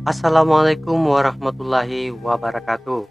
Assalamualaikum warahmatullahi wabarakatuh.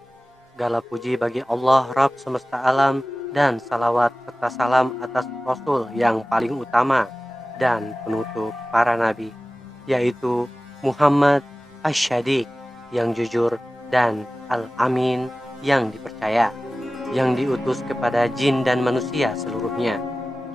Segala puji bagi Allah Rabb semesta alam dan salawat serta salam atas Rasul yang paling utama dan penutup para nabi, yaitu Muhammad Asyadik yang jujur dan Al-Amin yang dipercaya, yang diutus kepada jin dan manusia seluruhnya.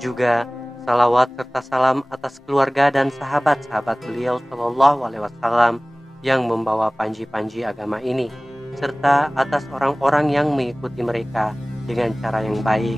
Juga salawat serta salam atas keluarga dan sahabat-sahabat beliau Shallallahu Alaihi Wasallam yang membawa panji-panji agama ini, serta atas orang-orang yang mengikuti mereka dengan cara yang baik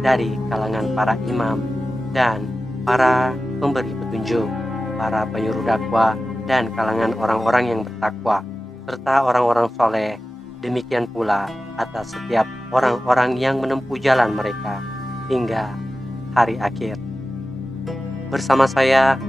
dari kalangan para imam dan para pemberi petunjuk, para penyuruh dakwah dan kalangan orang-orang yang bertakwa, serta orang-orang soleh. Demikian pula atas setiap orang-orang yang menempuh jalan mereka hingga hari akhir. Bersama saya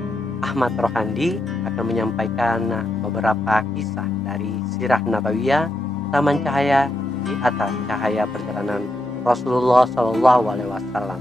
Ahmad Rohandi akan menyampaikan beberapa kisah dari Sirah Nabawiyah Taman Cahaya di atas cahaya perjalanan Rasulullah Shallallahu Alaihi Wasallam.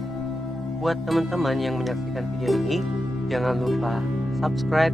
Buat teman-teman yang menyaksikan video ini, jangan lupa subscribe,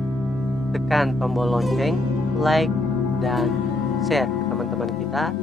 tekan tombol lonceng, like, dan share ke teman-teman kita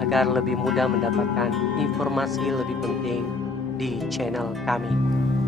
agar lebih mudah mendapatkan informasi lebih penting di channel kami.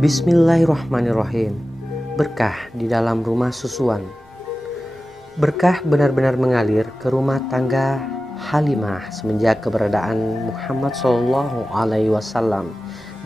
Bismillahirrahmanirrahim berkah di dalam rumah susuan. Berkah benar-benar mengalir ke rumah tangga Halimah semenjak keberadaan Muhammad Shallallahu Alaihi Wasallam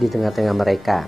di tengah-tengah mereka.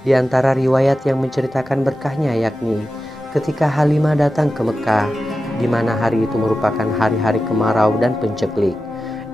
Di antara riwayat yang menceritakan berkahnya yakni ketika Halimah datang ke Mekah, di mana hari itu merupakan hari-hari kemarau dan penceklik.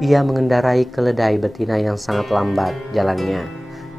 Ia mengendarai keledai betina yang sangat lambat jalannya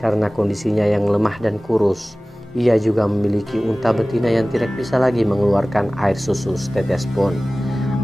karena kondisinya yang lemah dan kurus. Ia juga memiliki unta betina yang tidak bisa lagi mengeluarkan air susu setetes pun.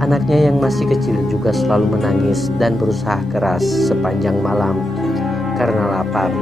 Anaknya yang masih kecil juga selalu menangis dan berusaha keras sepanjang malam karena lapar.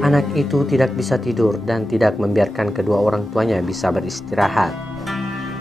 Anak itu tidak bisa tidur dan tidak membiarkan kedua orang tuanya bisa beristirahat.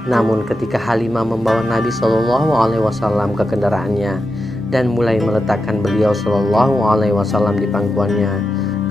Namun ketika Halimah membawa Nabi Shallallahu Alaihi Wasallam ke kendaraannya dan mulai meletakkan beliau Shallallahu Alaihi Wasallam di pangkuannya,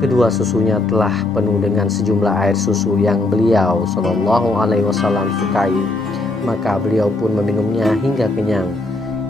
Kedua susunya telah penuh dengan sejumlah air susu yang beliau Shallallahu Alaihi Wasallam sukai. Maka beliau pun meminumnya hingga kenyang.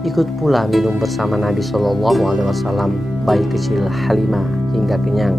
Ikut pula minum bersama Nabi Shallallahu Alaihi Wasallam bayi kecil Halimah hingga kenyang.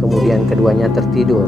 Kemudian keduanya tertidur.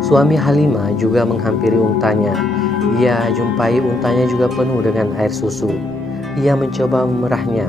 Suami Halimah juga menghampiri untanya. Ia jumpai untanya juga penuh dengan air susu. Ia mencoba memerahnya,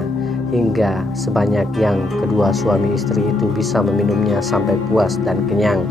hingga sebanyak yang kedua suami istri itu bisa meminumnya sampai puas dan kenyang.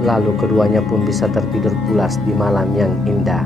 Lalu keduanya pun bisa tertidur pulas di malam yang indah.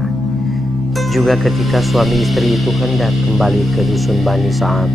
Juga ketika suami istri itu hendak kembali ke dusun Bani Sa'ad,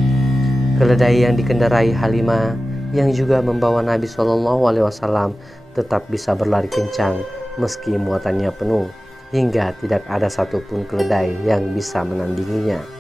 keledai yang dikendarai Halimah yang juga membawa Nabi Shallallahu Alaihi Wasallam tetap bisa berlari kencang meski muatannya penuh hingga tidak ada satupun keledai yang bisa menandinginya.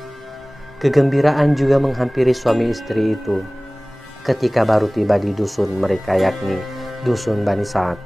Kegembiraan juga menghampiri suami istri itu ketika baru tiba di dusun mereka yakni dusun Bani Sa'ad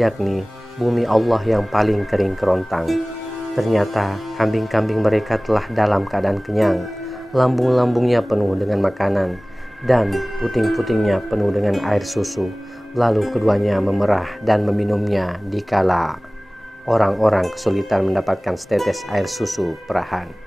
yakni bumi Allah yang paling kering kerontang. Ternyata kambing-kambing mereka telah dalam keadaan kenyang, lambung-lambungnya penuh dengan makanan dan puting-putingnya penuh dengan air susu. Lalu keduanya memerah dan meminumnya dikala orang-orang kesulitan mendapatkan setetes air susu perahan.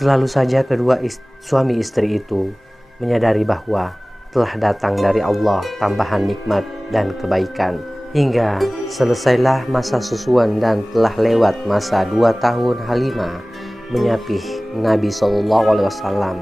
Selalu saja kedua ist suami istri itu menyadari bahwa telah datang dari Allah tambahan nikmat dan kebaikan. Hingga selesailah masa susuan dan telah lewat masa dua tahun Halimah menyapih Nabi Shallallahu Alaihi Wasallam.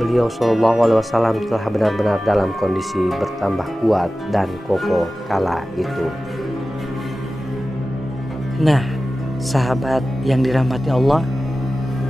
Beliau Shallallahu Alaihi Wasallam telah benar-benar dalam kondisi bertambah kuat dan kokoh kala itu. Nah, sahabat yang dirahmati Allah,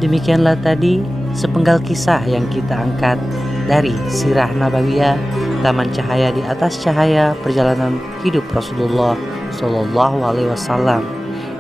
Demikianlah tadi sepenggal kisah yang kita angkat dari Sirah Nabawiyah Taman Cahaya di atas cahaya perjalanan hidup Rasulullah Shallallahu Alaihi Wasallam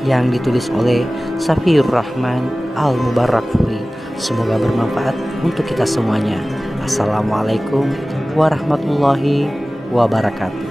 yang ditulis oleh Safir Rahman Al Mubarakfuri. Semoga bermanfaat untuk kita semuanya. Assalamualaikum warahmatullahi wabarakatuh.